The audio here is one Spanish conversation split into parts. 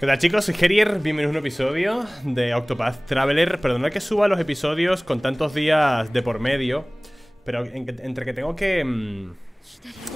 ¿Qué tal chicos? Soy Gerier, bienvenidos a un episodio de Octopath Traveler Perdonad que suba los episodios con tantos días de por medio Pero entre que tengo que mm,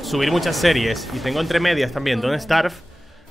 subir muchas series y tengo entre medias también Don't Starve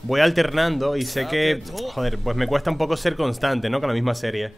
Voy alternando y sé que, joder, pues me cuesta un poco ser constante, ¿no? Con la misma serie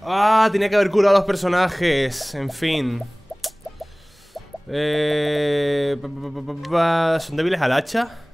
Ah, tenía que haber curado a los personajes, en fin eh, ¿Son débiles al hacha?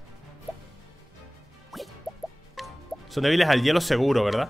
Son débiles al hielo seguro, ¿verdad?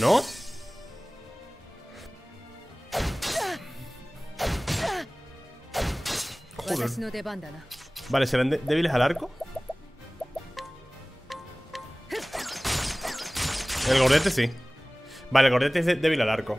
¿No? Joder. Vale, ¿serán débiles al arco? El gordete sí Vale, el gordete es débil al arco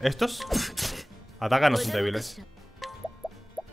¿Estos? Ataca no son débiles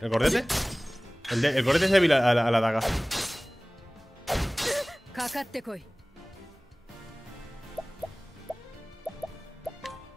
¿El gordete? El, de, el es débil a, la, daga.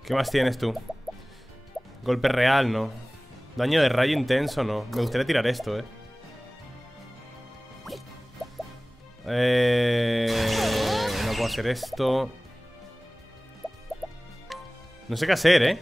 ¿Qué más tienes tú? Golpe real, no. Daño de rayo intenso, no. Me gustaría tirar esto, eh. Eh... No puedo hacer esto. No sé qué hacer, eh.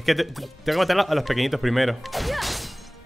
Es que tengo que matar a los pequeñitos primero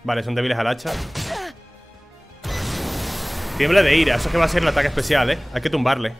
Vale, son débiles al hacha Tiembla de ira, eso es que va a ser el ataque especial, ¿eh? Hay que tumbarle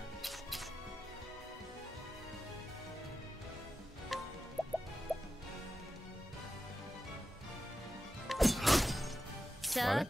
Vale.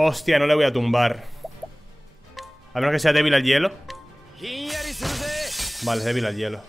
Hostia, no le voy a tumbar. A menos que sea débil al hielo. Vale, débil al hielo.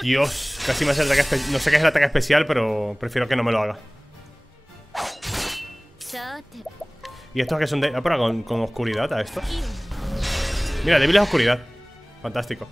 Dios, casi me hace el ataque No sé qué es el ataque especial, pero prefiero que no me lo haga. Y estos que son de... Ah, pero con, con oscuridad a estos Mira, débil es oscuridad. Fantástico.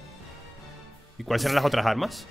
¿Y cuáles serán las otras armas?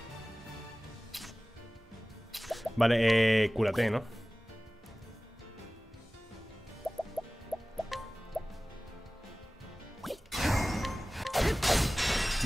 Vale, eh, cúrate, ¿no?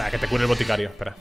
Va, que te cure el boticario, espera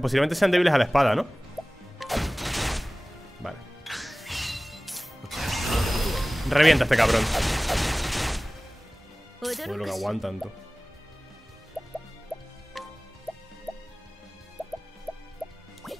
Posiblemente sean débiles a la espada, ¿no? Vale Revienta este cabrón lo que aguantan, tú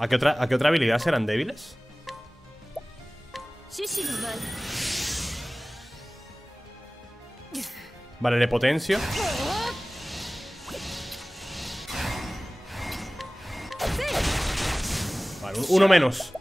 ¿A qué otra, a qué otra habilidad serán débiles? Vale, le potencio. Vale, uno menos.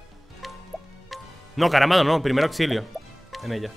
No, caramado no, primero auxilio En ella.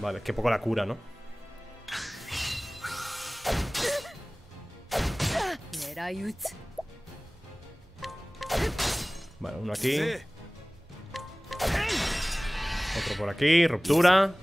Vale, es que poco la cura, ¿no? Vale, uno aquí Otro por aquí, ruptura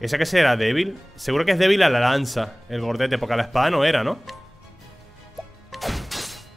¿Esa que será débil? Seguro que es débil a la lanza El gordete, porque a la espada no era, ¿no?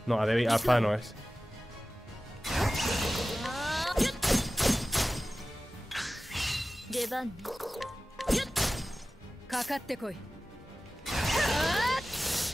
No, a, débil, a la espada no es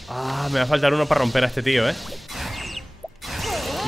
Ah, me va a faltar uno para romper a este tío, ¿eh?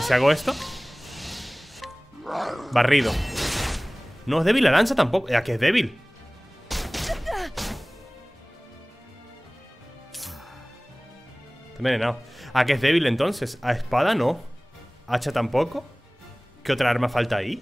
Si hago esto? Barrido No es débil la lanza tampoco ¿A que es débil? Está envenenado ¿A que es débil entonces? ¿A espada no? ¿Hacha tampoco? ¿Qué otra arma falta ahí?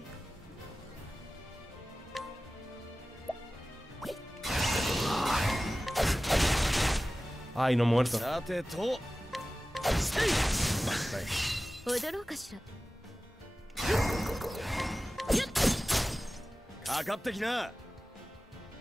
Ay, no muerto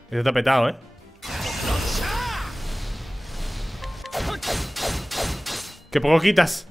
Esto está petado, ¿eh? ¡Qué poco quitas!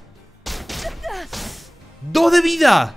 ¡Dos de vida!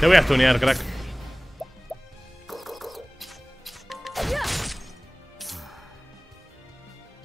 Te voy a stunear, crack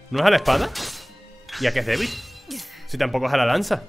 ¿No es a la espada? ¿Y a qué es débil? Si tampoco es a la lanza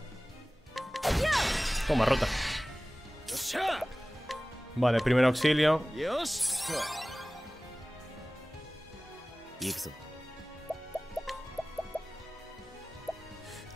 Toma, rota. Vale, primer auxilio.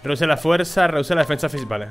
Reduce la fuerza, reduce la defensa física. Vale.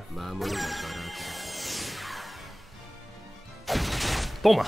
Toma.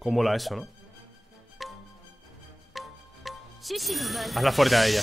¿Cómo la eso, no? Hazla fuerte a ella.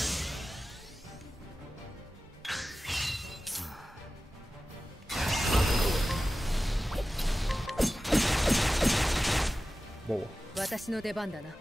Bobo.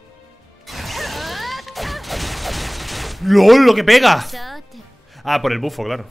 ¡LOL! ¡Lo que pega! Ah, por el bufo, claro.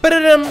¡Pararam!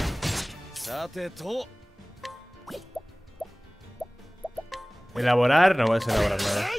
Elaborar, no voy a elaborar nada.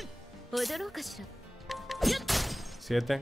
Siete.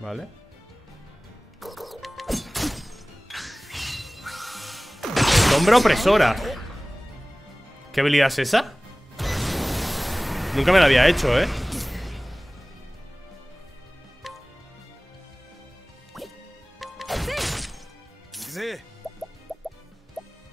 Vale. Sombra opresora. ¿Qué habilidad es esa? Nunca me la había hecho, ¿eh?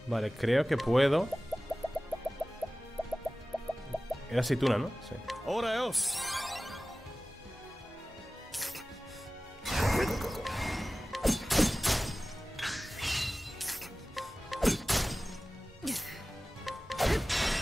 Vale, creo que puedo Era aceituna, ¿no? Sí.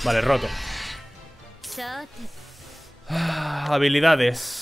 Vale, roto. Ah, Habilidades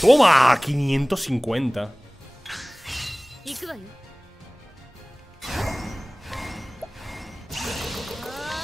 ¡Toma! 550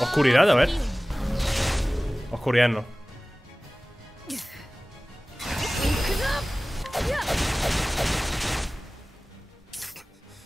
Oscuridad, a ver Oscuridad no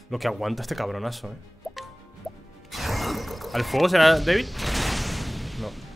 Lo que aguanta este cabronazo, eh ¿Al fuego será David? No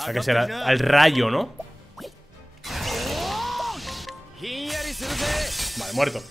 ¿A qué será? Al rayo, ¿no? Vale, muerto.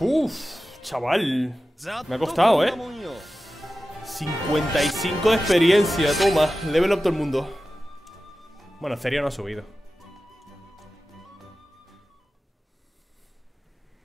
Uf, chaval. Me ha costado, ¿eh? 55 de experiencia, toma. Level up todo el mundo. Bueno, Cerio no ha subido.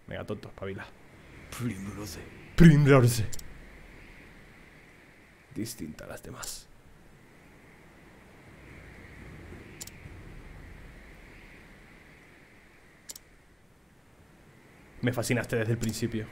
Venga, tonto, espabila. Primrose. Primrose. Distinta a las demás Me fascinaste desde el principio.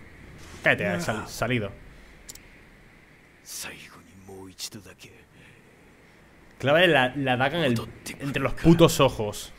Cállate, sal salido. Clave la, la daga en el, entre los putos ojos.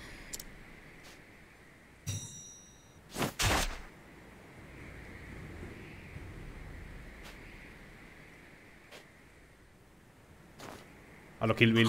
A lo Kill.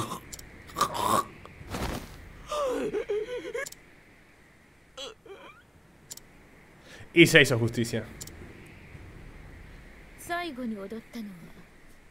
Y se hizo justicia.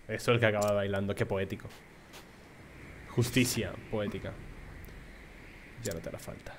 Eso es el que acaba bailando, qué poético. Justicia poética. Ya no te hará falta.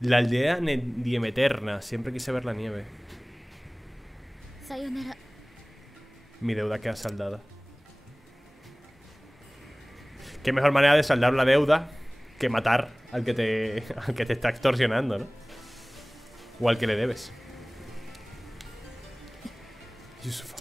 La aldea Diemeterna. Siempre quise ver la nieve. Mi deuda queda saldada. Qué mejor manera de saldar la deuda que matar al que te, al que te está extorsionando, ¿no? O al que le debes. Yusufa.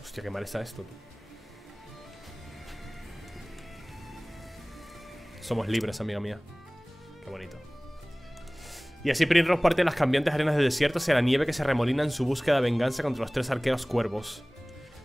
Hostia, qué mal está esto, Somos libres, amiga mía. Qué bonito. Y así Primrose parte de las cambiantes arenas del desierto hacia la nieve que se remolina en su búsqueda de venganza contra los tres arqueros cuervos.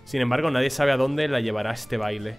Sin embargo, nadie sabe a dónde la llevará este baile.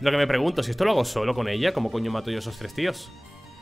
Lo que me pregunto, si esto lo hago solo con ella, ¿cómo coño mato yo a esos tres tíos?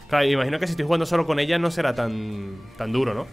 Claro, imagino que si estoy jugando solo con ella no será tan, tan duro, ¿no?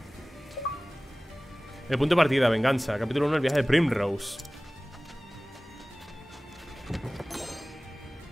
El punto de partida, venganza. Capítulo 1, el viaje de Primrose.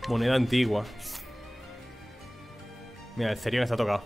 Moneda antigua. Mira, el Cerion está tocado.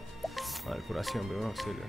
Vale, curación, primero auxilios.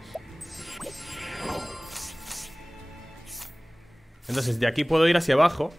Entonces, de aquí puedo ir hacia abajo.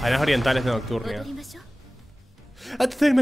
Arenas orientales de Nocturnia. Hadi dönelim.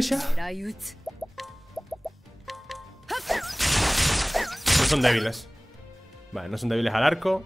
No son débiles. Vale, no son débiles al arco.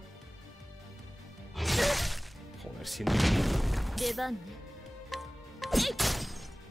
Joder, sin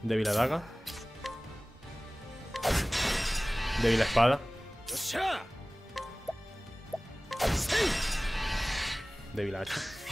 Débil la daga. Débil la espada. Débil la hacha.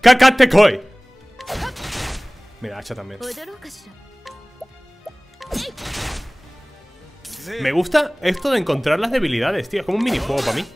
¡Cacate koi! Me da hacha también. Me gusta esto de encontrar las debilidades, tío. Es como un minijuego para mí.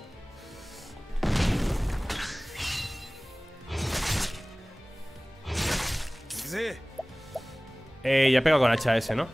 Eh, ya pega con hacha ese, ¿no?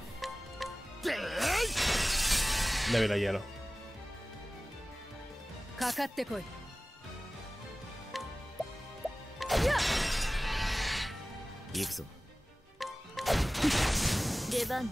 Débil a hielo. 行くぞ出番ね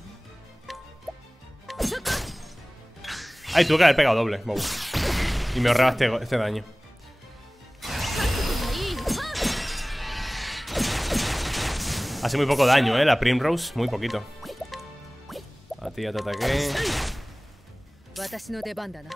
Ay, tuve que haber pegado doble, Bob. Y me ahorraba este, este daño. いいわ Hace muy poco daño, eh, la Primrose. Muy poquito. A ti ya te ataqué. 私の出番だな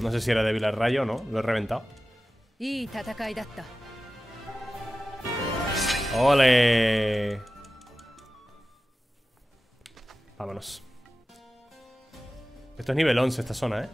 No sé si era débil al rayo o no. Lo he reventado. ¡Ole! Vámonos. Esto es nivel 11 esta zona, ¿eh?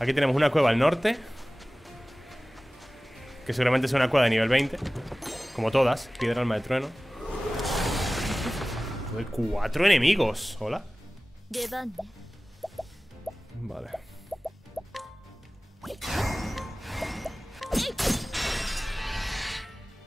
Aquí tenemos una cueva al norte Que seguramente sea una cueva de nivel 20 Como todas, piedra alma de trueno Hay cuatro enemigos Hola ¿eh? Vale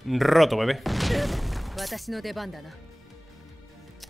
Roto, bebé.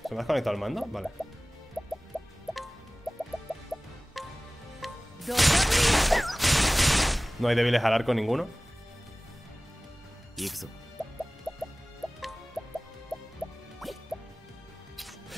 ¿Se me ha conectado el mando? Vale. No hay débiles al arco ninguno.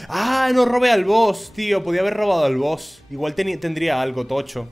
¡Ah! No robé al boss, tío. Podía haber robado al boss. Igual tendría algo, tocho.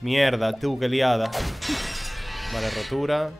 Mierda, tú, qué liada. Vale, rotura.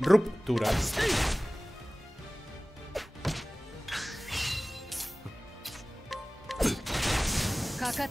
Ruptura.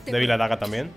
Débil la daga también.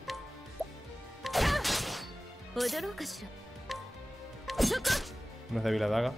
No es débil la daga.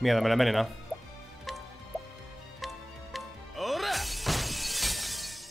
Mierda, me la envenena.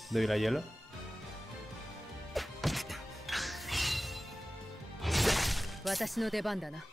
Débil a hielo. 私の出番だな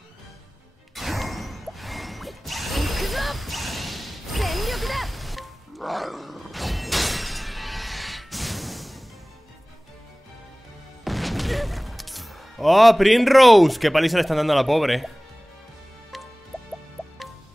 ¡Oh, Primrose! ¡Qué paliza le están dando a la pobre!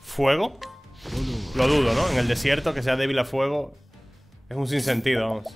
¿Fuego? Lo dudo, ¿no? En el desierto que sea débil a fuego Es un sinsentido, vamos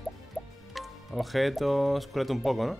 Objetos... Cúrate un poco, ¿no?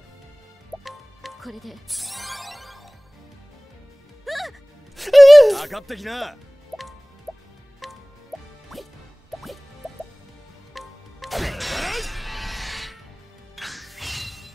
これで上がってきな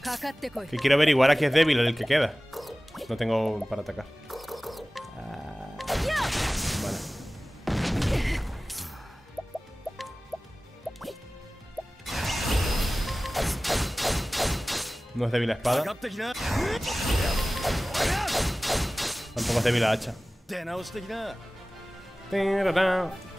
Kakate koi. Que quiero averiguar a qué es débil el que queda No tengo para atacar Ah, Vale No es débil la 上 espada がってきな Tampoco es débil la hacha 出直してきな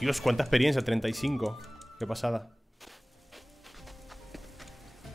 Dios, cuánta experiencia, 35 Qué pasada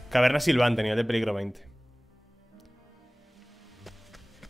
Caverna silbante, nivel de peligro 20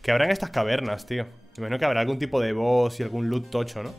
¿Qué habrá en estas cavernas, tío? Me imagino que habrá algún tipo de boss y algún loot tocho, ¿no?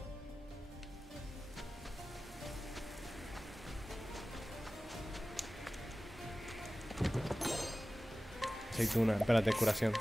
Aceituna, espérate, curación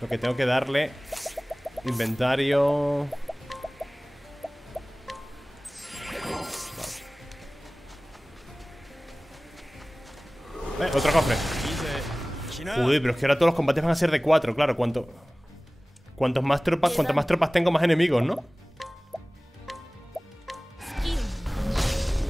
Lo que tengo que darle Inventario. Eh, otro cofre. Uy, pero es que ahora todos los combates van a ser de 4, claro Cuanto, Cuantos más tropas más tropas tengo, más enemigos, ¿no?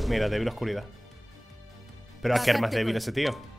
Mira, débil oscuridad. Pero a qué armas débil ese tío.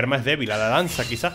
¿Qué arma es débil? ¿A la danza, quizás?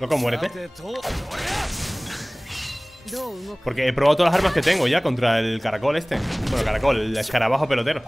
Loco, muérete. Porque he probado todas las armas que tengo ya contra el caracol este. Bueno, caracol, el escarabajo pelotero.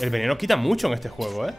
El veneno quita mucho en este juego, ¿eh?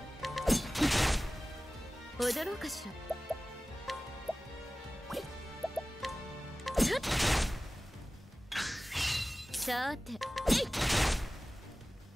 さて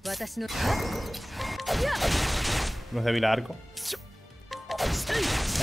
私の No es débil a arco.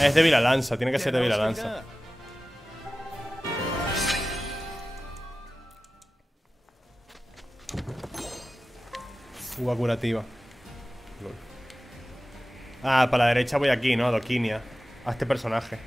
Es débil a lanza, tiene que ser débil a lanza. Fuga curativa. Lol. Ah, para la derecha voy aquí, ¿no? A Doquinia. A este personaje.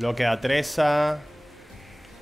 Luego queda Tresa.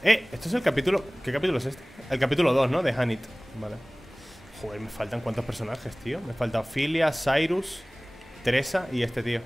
Eh, esto es el capítulo. ¿Qué capítulo es este? El capítulo 2, ¿no? De Hanit. Vale. Joder, me faltan cuántos personajes, tío. Me falta Ophelia, Cyrus, Teresa y este tío.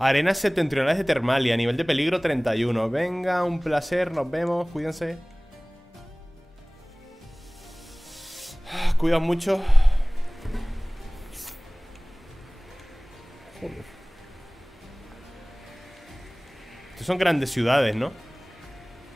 Arenas septentrionales de Termalia, nivel de peligro 31. Venga, un placer, nos vemos, cuídense. Ah, Cuidan mucho. Son grandes ciudades, ¿no?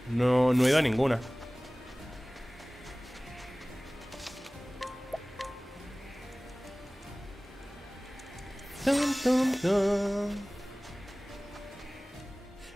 No, he ido a ninguna.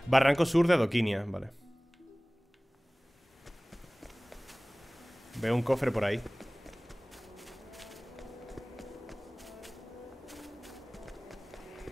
Barranco Sur de Adoquinia, vale. Veo un cofre por ahí.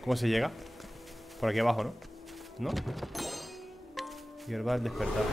¿Cómo se llega? Por aquí abajo, ¿no? ¿no? Y el bar despertar.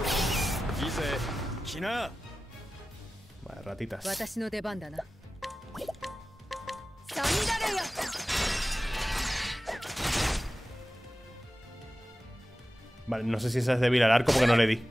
Vale, ratitas. Vale, no sé si esa es débil al arco porque no le di.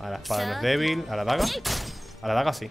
A la espada no es débil, a la daga. A la daga sí.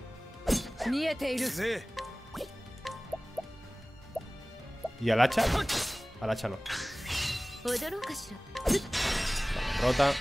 ¿Y al hacha? Al hacha no. Rota.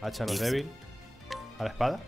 Hacha no es débil. ¿A la espada?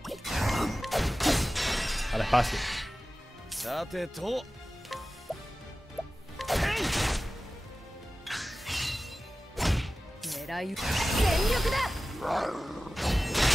A la espada sí.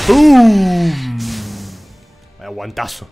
¡Boom! Vaya guantazo.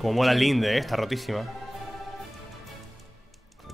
Como la linde, eh, está rotísima.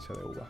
De uva.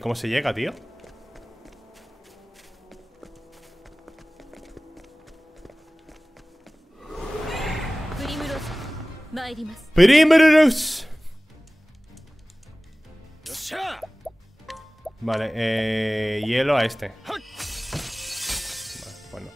Cómo se llega, tío. Primeros. Vale, eh, hielo a este. Vale, bueno.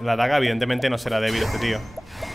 La daga evidentemente no será débil este tío.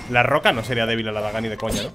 La roca no sería débil a la daga ni de coña, ¿no?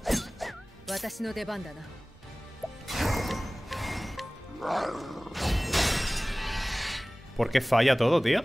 ¿Por qué falla todo, tío?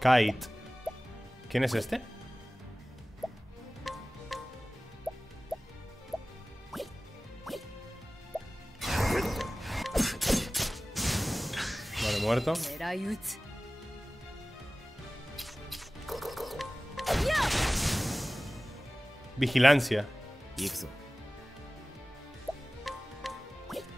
Kite. ¿Quién es este? Vigilancia.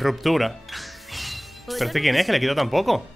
Ruptura. ¿Pero este quién es? ¿Que le quitó tampoco?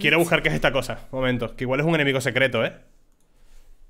Quiero buscar qué es esta cosa. Momento. Que igual es un enemigo secreto, ¿eh?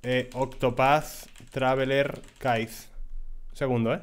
Eh, Octopath, Traveler, Kite. Segundo, ¿eh?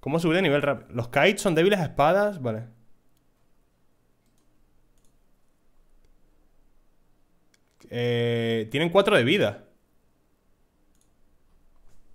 ¿Cómo subir de nivel rápido? Los kites son débiles a espadas. Vale. Eh, tienen 4 de vida.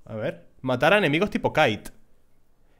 A ver. Matar a enemigos tipo kite.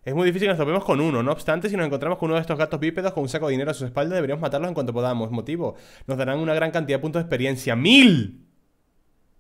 Es muy difícil que nos topemos con uno, no obstante, si nos encontramos con uno de estos gatos bípedos con un saco de dinero a sus espaldas, deberíamos matarlos en cuanto podamos. Motivo, nos darán una gran cantidad de puntos de experiencia. ¡Mil!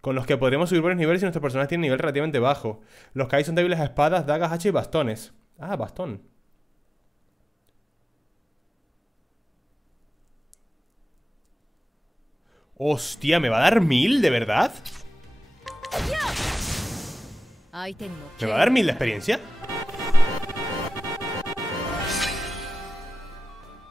Con los que podremos subir varios niveles si nuestro personaje tiene nivel relativamente bajo. Los que hay son débiles a espadas, dagas, hacha y bastones. Ah, bastón. Hostia, ¿me va a dar mil, de verdad? ¿Me va a dar mil de experiencia?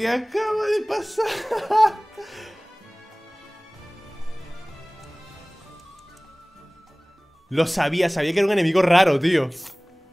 ¿Qué acaba de pasar? Lo sabía, sabía que era un enemigo raro, tío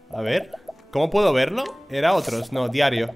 A ver ¿Cómo puedo verlo? Era otros, no, diario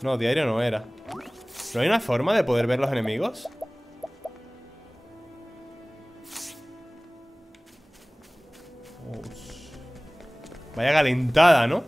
No, diario no era ¿No hay una forma de poder ver los enemigos? Vaya calentada, ¿no?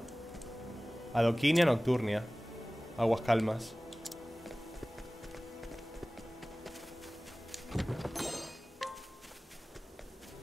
Adoquinia nocturnia aguas calmas.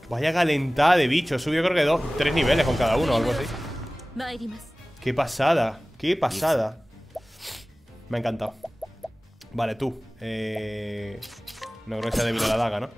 Vaya calentada de bicho. He subido creo que dos, tres niveles con cada uno o algo así. Qué pasada, qué pasada. Me ha encantado. Vale, tú. Eh... No creo que sea débil a la daga, ¿no?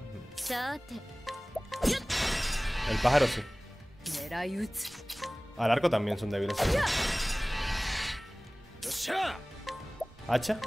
El pájaro sí. Al arco también son débiles. ¿Hacha?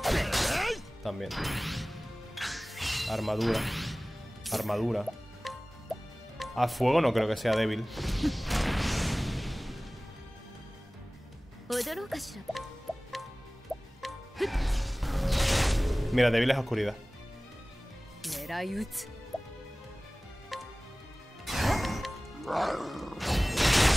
También. Armadura. Armadura. A fuego no creo que sea débil. Mira, débil es oscuridad.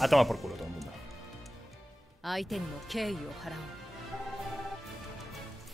A tomar por culo todo.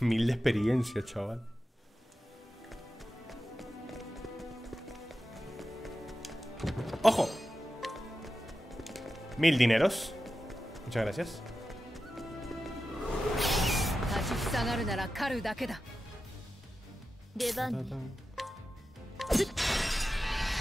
Mil de experiencia, chaval. ¡Ojo! Mil dineros. Muchas gracias.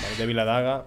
Vale, débil la daga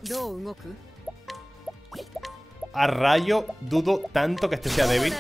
a rayo dudo tanto que este sea débil.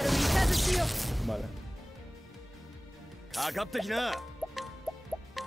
Vale.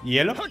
¿Hielo? No.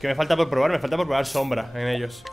Que me falta por probar? Me falta por probar sombra en ellos.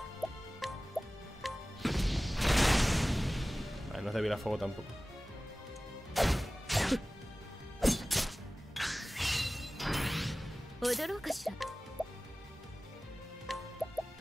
Vale, no es débil a fuego tampoco.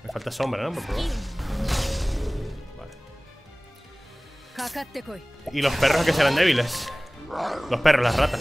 Me falta sombra, ¿no? Por probar. Y los perros que serán débiles. Los perros, las ratas.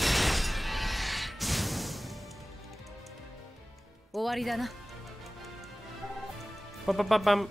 Pam, pam, pam, pam.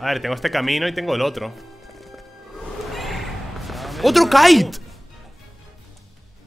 A ver, tengo este camino y tengo el otro. ¡Otro kite!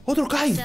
¡Otro kite!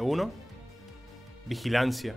Uno. Vigilancia.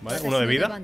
Vale, uno de vida.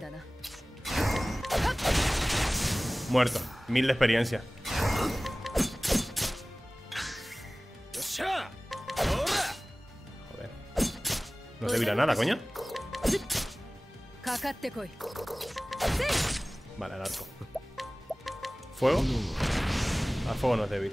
Muerto. Mil de experiencia. Joder. No se vira nada, coño. Vale, al arco. ¿Fuego? A fuego no es débil.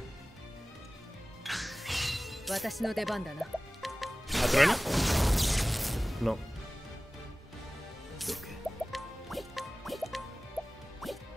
¿A trueno? No.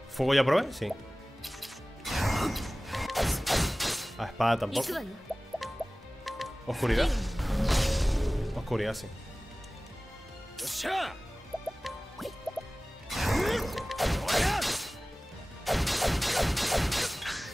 ¿Fuego ya probé? Sí. A espada tampoco. Oscuridad. Oscuridad, sí.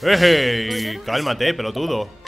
¡Ey! Cálmate, pelotudo.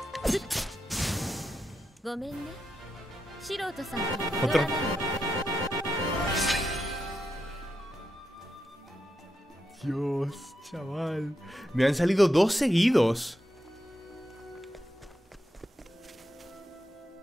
Otro. Dios, chaval. Me han salido dos seguidos.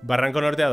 Barranco Norte a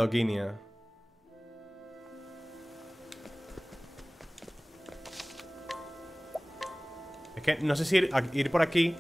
Es que no sé si ir por aquí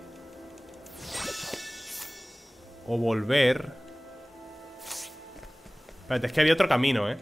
o volver. Espérate, es que había otro camino, ¿eh?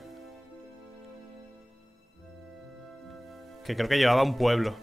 Que creo que llevaba a un pueblo.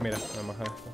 Mira, vamos a esto.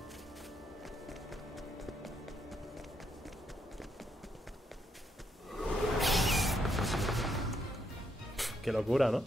Qué locura, ¿no?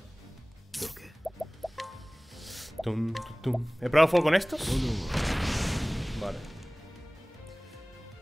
Tum, tum, tum. ¿He probado fuego con estos? Vale.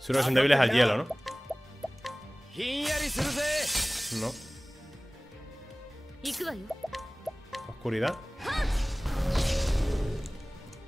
Que son débiles al hielo, ¿no? No. Oscuridad.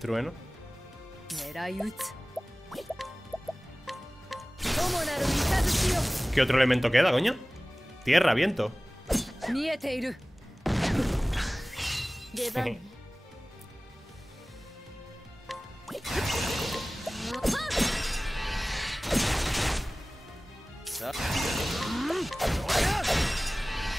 Trueno. ¿Qué otro elemento queda, coño? Tierra, viento.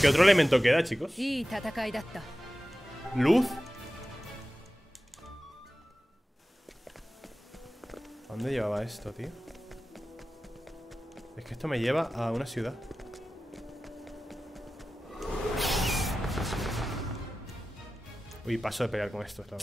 ¿Qué otro elemento queda, chicos? Luz. Dónde llevaba esto, tío? Es que esto me lleva a una ciudad. Uy, paso de pelear con esto. Está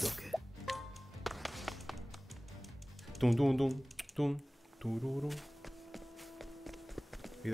Tum, tum, tum, tum, tururum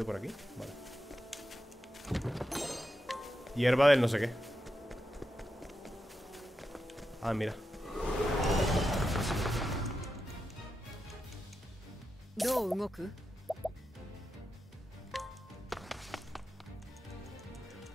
por aquí? Vale. Hierba del no sé qué. Ah, mira.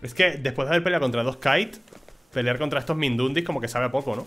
Es que después de haber peleado contra dos Kite, pelear contra estos Mindundis como que sabe poco, ¿no?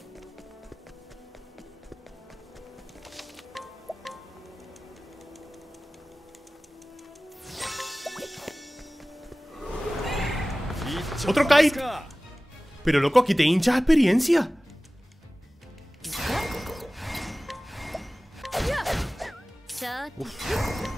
Pero loco, aquí te hinchas experiencia.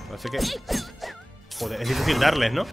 Parece que... Es difícil darles, ¿no?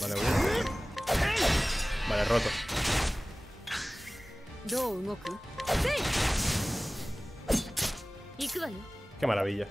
Vale, bueno. Vale, roto. Qué maravilla.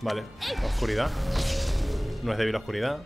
Vale, oscuridad. No es débil la oscuridad.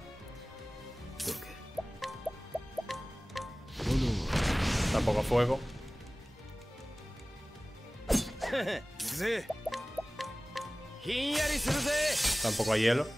poco fuego. Tampoco hay hielo.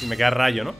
Y me queda rayo, ¿no?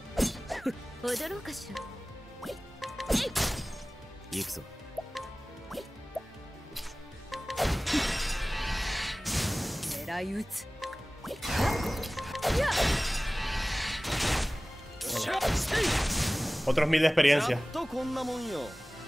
Otros mil de experiencia.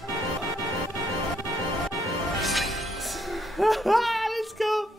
Let's go.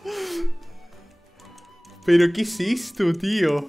Pero ¿qué es esto, tío?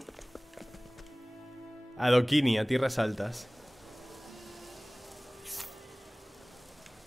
Adoquini, a tierras altas.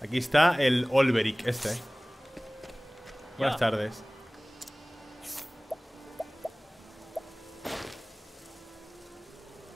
Aquí está el Olveric, este. Buenas tardes.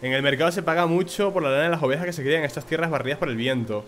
En el mercado se paga mucho por la lana de las ovejas que se crían en estas tierras barridas por el viento.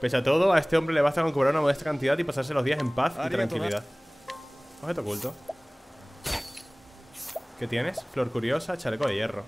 Pese a todo, a este hombre le basta con cobrar una modesta cantidad y pasarse los días en paz y tranquilidad. Objeto oculto. ¿Qué tienes? Flor curiosa, chaleco de hierro.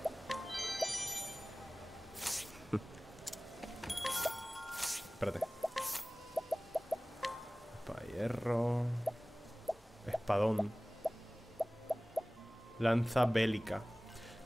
Espérate. Para hierro. Espadón. Lanza bélica.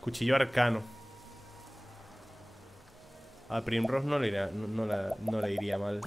Cuchillo arcano. A Primrose no le, irá, no, le iría mal.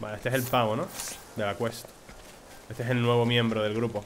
Vale, este es el pavo, ¿no? De la quest. Este es el nuevo miembro del grupo.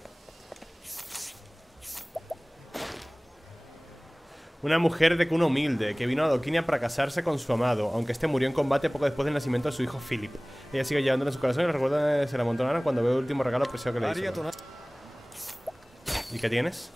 Una mujer de cuna humilde que vino a Doquinia para casarse con su amado, aunque este murió en combate poco después del nacimiento de su hijo Philip. Ella sigue llevándolo en su corazón y los recuerdos se la amontonaron cuando veo el último regalo precioso que le hizo. ¿Y qué tienes?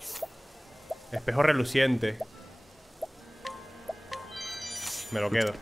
Espejo reluciente. Me lo quedo.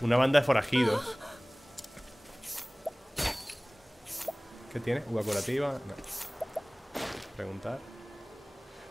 Una banda de forajidos. ¿Qué tiene? Uva curativa. No. Preguntar.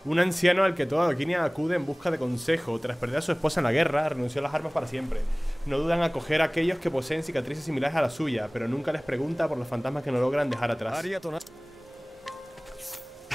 Un anciano al que toda Doquinia acude en busca de consejo. Tras perder a su esposa en la guerra, renunció a las armas para siempre. No dudan acoger a aquellos que poseen cicatrices similares a la suya, pero nunca les pregunta por los fantasmas que no logran dejar atrás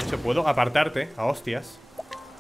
hecho, puedo apartarte a hostias.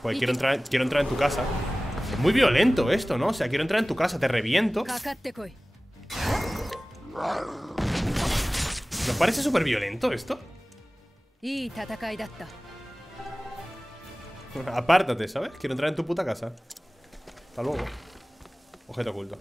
Porque quiero entrar, quiero entrar en tu casa. Es muy violento esto, ¿no? O sea, quiero entrar en tu casa, te reviento. ¿Nos parece súper violento esto? Apártate, ¿sabes? Quiero entrar en tu puta casa. Hasta luego. Objeto oculto.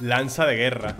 Lanza de guerra.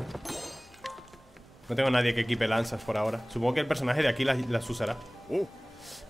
No tengo nadie que equipe lanzas por ahora. Supongo que el personaje de aquí las, las usará. Uh.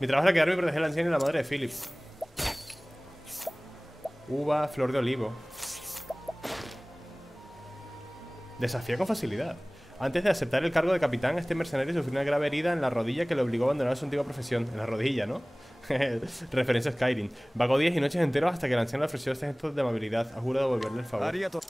Mi trabajo era quedarme y proteger a la y la madre de Philip. Uva, flor de olivo. Desafía con facilidad. Antes de aceptar el cargo de capitán, este mercenario sufrió una grave herida en la rodilla que le obligó a abandonar su antigua profesión. En la rodilla, ¿no? Referencia a Skyrim. Vagó días y noches enteros hasta que el anciano le ofreció este gesto de amabilidad. Ha jurado devolverle el favor.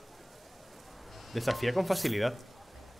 Desafía con facilidad.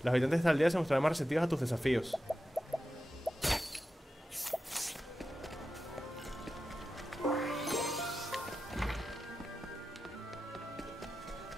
Los habitantes de esta aldea se mostrarán más receptivos a tus desafíos.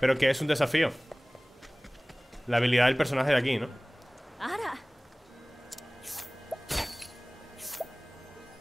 ¿Pero qué es un desafío? La habilidad del personaje de aquí, ¿no? あら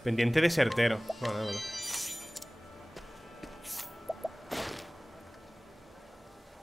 Pendiente. Bueno, bueno.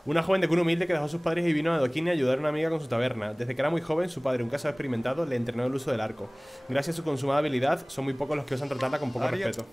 Una joven de cuna humilde que dejó a sus padres y vino a Doquini a ayudar a una amiga con su taberna. Desde que era muy joven, su padre, un cazador experimentado, le entrenó el uso del arco. Gracias a su consumada habilidad, son muy pocos los que osan tratarla con poco Aria- respeto.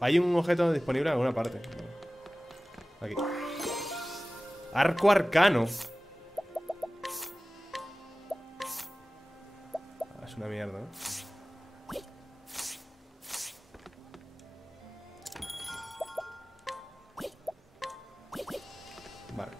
Hay un objeto disponible en alguna parte. Aquí. Arco arcano. Ah, es una mierda. Vale.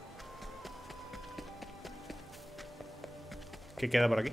¿Qué queda por aquí?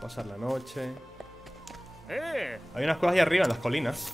Pasar la noche. え Hay unas cosas ahí arriba en las colinas.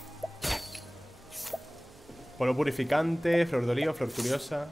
Polo purificante, flor de oliva, flor curiosa.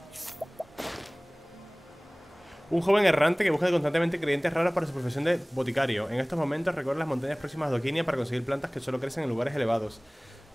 Un joven errante que busca constantemente ingredientes raros para su profesión de boticario. En estos momentos recorre las montañas próximas a Doquinia para conseguir plantas que solo crecen en lugares elevados.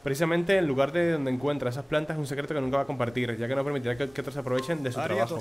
Precisamente el lugar de donde encuentra esas plantas es un secreto que nunca va a compartir, ya que no permitirá que, que otros aprovechen de su trabajo.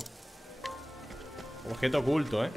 Objeto oculto, ¿eh?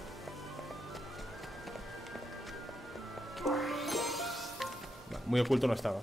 Muy oculto no estaba.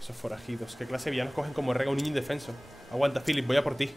Esos forajidos. ¿Qué clase de villanos cogen como rega un niño indefenso? Aguanta, Philip, voy a por ti.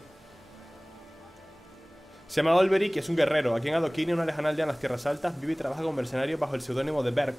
Se llama Olberic y es un guerrero. Aquí en Adoquine, una lejana aldea en las tierras altas, vive y trabaja como mercenario bajo el seudónimo de Berk.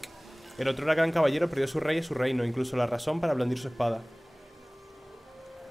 El otro era gran caballero, perdió su rey y su reino, incluso la razón para blandir su espada.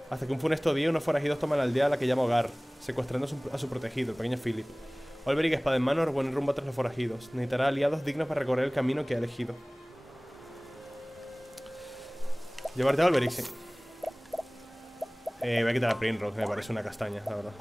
Hasta que un funesto día, unos forajidos toman la aldea a la que llama hogar, secuestrando a su, a su protegido, el pequeño Philip. Olberic, espada en mano, pone rumbo tras los forajidos. Necesitará aliados dignos para recorrer el camino que ha elegido. Llevarte a Olberic, sí. Eh, voy a quitar a Primrose, me parece una castaña, la verdad.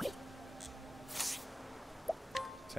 Sí.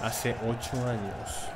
Hace ocho años.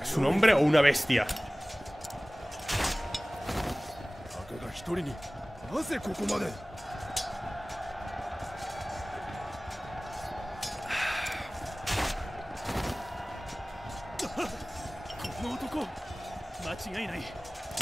¿Es un hombre o una bestia? 人になぜここまで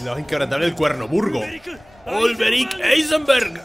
La voz inquebrantable del cuerno, Burgo. Olberic Eisenberg.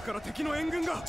左翼から敵の援軍がこ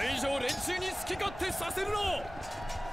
れ以上連中に好き勝手させるの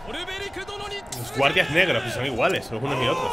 オルベリク殿に Los guardias negros, que son iguales, los unos y otros.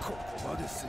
ここまです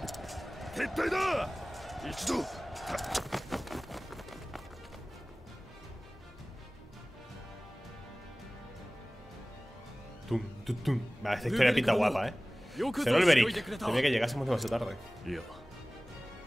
る撤退だ一度 Tum, tum, tum. Vale, esta historia pinta guapa, eh. よく Será ぞ el Beric. てくれた。Temía que llegásemos demasiado tarde. いや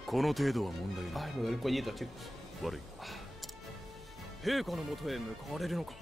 この程度は問題ない。Ay, me duele el cuellito, chicos. 悪い。陛下のもとへ向かわれるのか。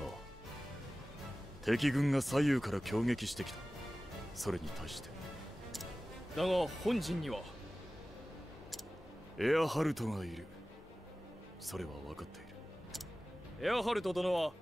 ああ。敵軍が左右から攻撃してきた。それに対して。だが本陣には。エアハルトがいる。それは分かっている。エアハルト殿は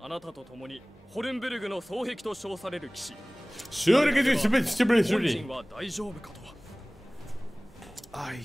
あなたと共にホルンベルグの双璧と称される騎士。Sure que sí, siempre, siempre, 本 siempre. 陣は大丈夫かと Ay.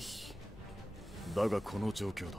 だがこの状況だ。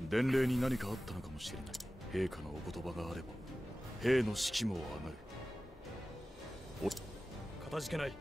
伝令に何かあったのかもしれない。陛下のお言葉があれば兵の士気も上がる。かたじけない。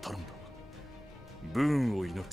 頼んだ。ブーンを祈る。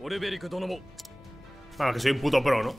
オルベリク殿も。Ah, que soy un puto pro, ¿no?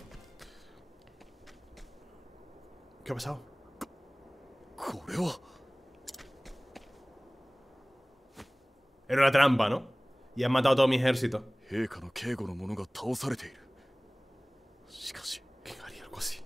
¿Qué ha pasado? これは Era una trampa, ¿no? Y han matado a todo mi ejército. 陛下の警護の者が倒されているしかし ¿Qué haría algo así?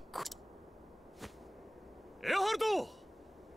エアハルト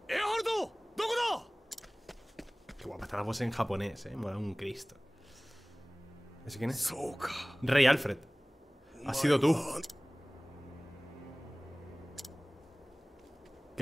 エアハルトどこ Qué guapa está la voz en japonés, eh. Mola un Cristo. ¿Ese quién es? そうか Rey Alfred. Has sido tú.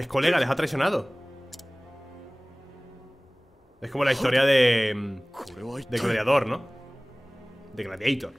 Es colega, les ha traicionado. Es como la historia de... De Gladiador, ¿no? De Gladiator.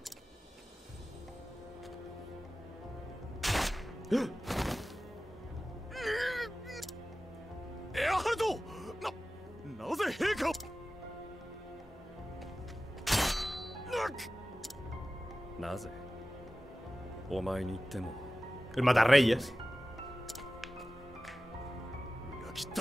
El matarreyes.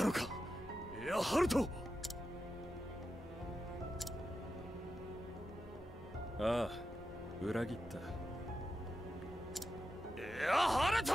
ったのか。エアハルト。ああ裏切った。エアハルト。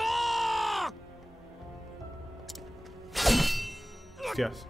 Hostias.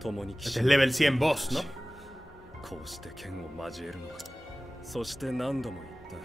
共に騎 Este es level 100 boss, ¿no? こうして剣を交えるのは。そして何度も言っ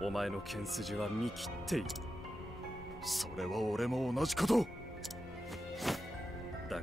た。お前の剣筋は見切っているそれは俺も同じことだが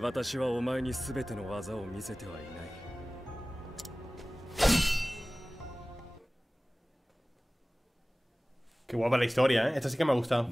私はお前に全ての技を見せてはいない Qué guapa la historia, ¿eh? Esta sí que me ha gustado.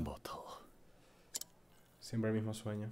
Siempre el mismo sueño.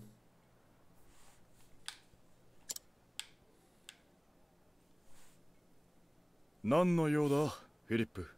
何の用だフィリップ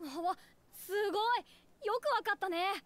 わすごいよくわかったね。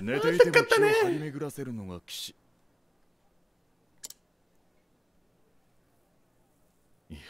寝ていても気を張り巡らせるのが騎士。いや。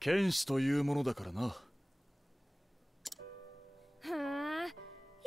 剣士というものだからな。へえ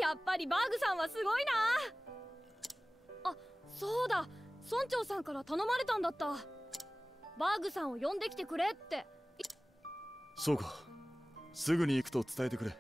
やっぱりバーグさんはすごいな。あそうだ。村長さんから頼まれたんだったバーグさんを呼んできてくれって。そうか。すぐに行くと伝えてくれ。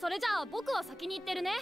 それじゃあ僕は先に行ってるね。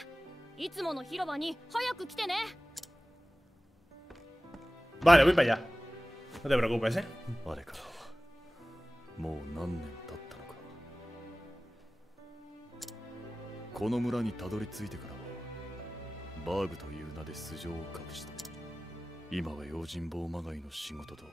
いつもの広場に早く来てね。Vale, voy para allá. No te preocupes, ¿eh? あれからもう何年経ったのか。この村にたどり着いてからはバーグという名で素性を隠した今は用心棒まがいの仕事と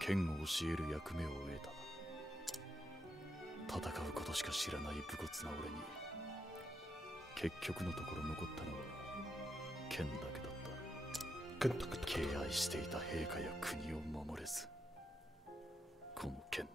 剣を教える役目を得た。戦うことしか知らない武骨な俺に結局のところ残ったのは剣だけだった。敬愛していた陛下や国を守れずこの剣に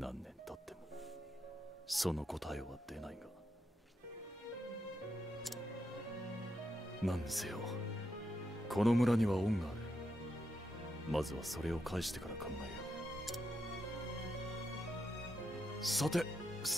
何年経ってもその答えは出ないが。何にせよ この村には恩があるまずはそれを返してから考えようさて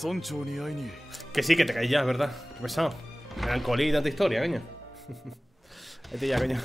村長に会いに Que sí, que te caí ya, ¿verdad? Qué pesado. Melancolía y tanta historia, coño. Este ya, coño.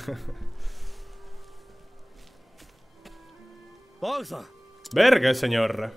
バーグさん Verga, señor.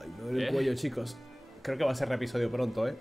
Ay, no el ¿Qué? cuello, chicos. Creo que va a ser episodio pronto, ¿eh?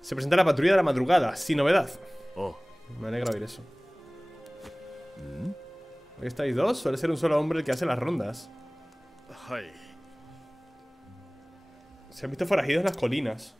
Se presenta la patrulla de la madrugada, sin novedad. あ Me alegra oír eso. Mm. Aquí estáis dos. Suele ser un solo hombre el que hace las rondas. Se han visto forajidos en las colinas.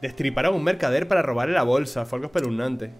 Destripar a un mercader para robarle la bolsa. Fue algo espeluznante.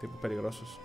Tipos peligrosos.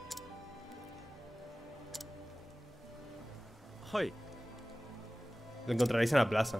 Lo encontraréis en la plaza.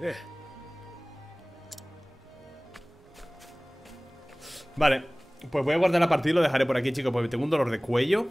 Eh. Vale, pues voy a guardar la partida y lo dejaré por aquí, chicos Porque tengo un dolor de cuello.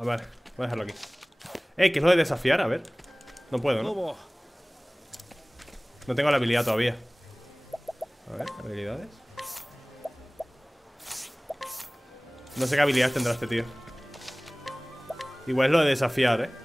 A ver, voy a dejarlo aquí. Eh, que es lo de desafiar, a ver. No puedo, ¿no? No tengo la habilidad todavía. A ver, habilidades. No sé qué habilidades tendrá este tío. Igual es lo de desafiar, ¿eh?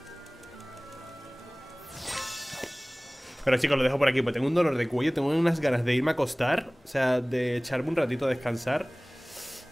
Pero chicos, lo dejo por aquí, pues tengo un dolor de cuello, tengo unas ganas de irme a acostar, o sea, de echarme un ratito a descansar.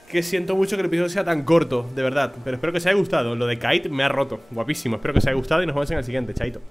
Que siento mucho que el episodio sea tan corto, de verdad. Pero espero que os haya gustado. Lo de Kite me ha roto, guapísimo. Espero que os haya gustado y nos vemos en el siguiente, chaito.